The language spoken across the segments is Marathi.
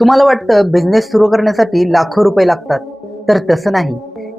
तुम्हाला वाटतं बिझनेस सुरू करण्यासाठी लाखो रुपये लागतात? तर तसं नाही.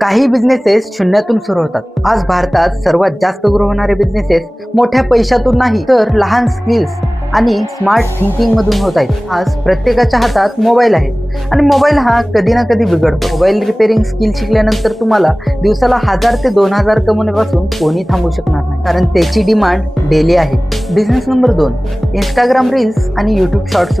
काही बिझनेसेस शून्यातून सुरू होतात. आज भारतात सर्वात जास्त ग्रो होणारे बिझनेसेस मोठ्या पैशातून नाही तर लहान स्किल्स आणि स्मार्ट थिंकिंग मधून होत आहेत. आज प्रत्येकाच्या हातात मोबाईल आहे. आणि मोबाईल हा कधी ना कधी बिघडतो. मोबाईल रिपेअरिंग स्किल शिकल्यानंतर तुम्हाला दिवसाला हजार ते दोन हजार कमवण्यापासून कोणी थांबू शकणार नाही. कारण त्याची डिमांड डेली आहे. बिझनेस नंबर दोन इंस्टाग्राम रील्स आणि यूट्यूब शॉर्ट्स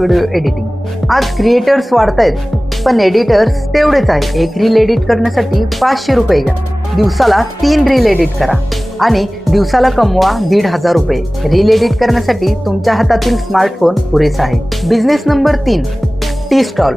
व्हिडिओ एडिटिंग आज क्रिएटर्स वाढत आहेत पण एडिटर्स तेवढेच आहे. एक रील एडिट करण्यासाठी पाचशे रुपये घ्या. दिवसाला तीन रील एडिट करा. आणि दिवसाला कमवा दीड हजार रुपये. रील एडिट करण्यासाठी तुमच्या हातातील स्मार्टफोन पुरेसा आहे. बिझनेस नंबर तीन टी स्टॉल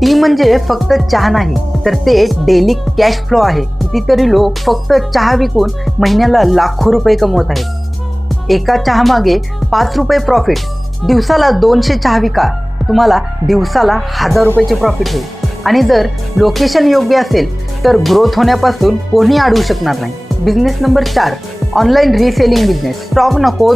टी म्हणजे फक्त चहा नाही तर ते डेली कॅश फ्लो आहे. कितीतरी लोक फक्त चहा विकून महिन्याला लाखो रुपये कमवत आहेत. एका चहामागे पाच रुपये प्रॉफिट दिवसाला दोनशे चहा विका. तुम्हाला दिवसाला हजार रुपयाचे प्रॉफिट होईल. आणि जर लोकेशन योग्य असेल तर ग्रोथ होण्यापासून कोणी अडवू शकणार नाही. बिझनेस नंबर चार ऑनलाईन रिसेलिंग बिझनेस स्टॉक नको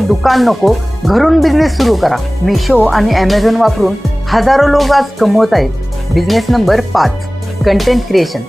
दुकान नको घरून बिझनेस सुरू करा. मिशो आणि ॲमेझॉन वापरून हजारो लोक आज कमवत आहेत. बिझनेस नंबर पाच कंटेंट क्रिएशन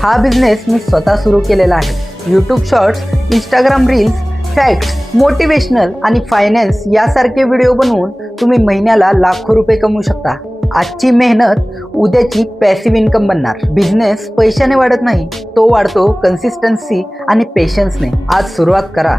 हा बिझनेस मी स्वतः सुरू केलेला आहे. YouTube shorts Instagram reels facts motivational आणि फायनान्स यासारखे व्हिडिओ बनवून तुम्ही महिन्याला लाखो रुपये कमवू शकता. आजची मेहनत उद्याची पॅसिव्ह इन्कम बनणार. बिझनेस पैशाने वाढत नाही तो वाढतो कन्सिस्टन्सी आणि पेशन्सने आज सुरुवात करा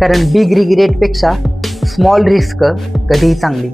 कारण बिग रिग्रेटपेक्षा स्मॉल रिस्क कधीही चांगली.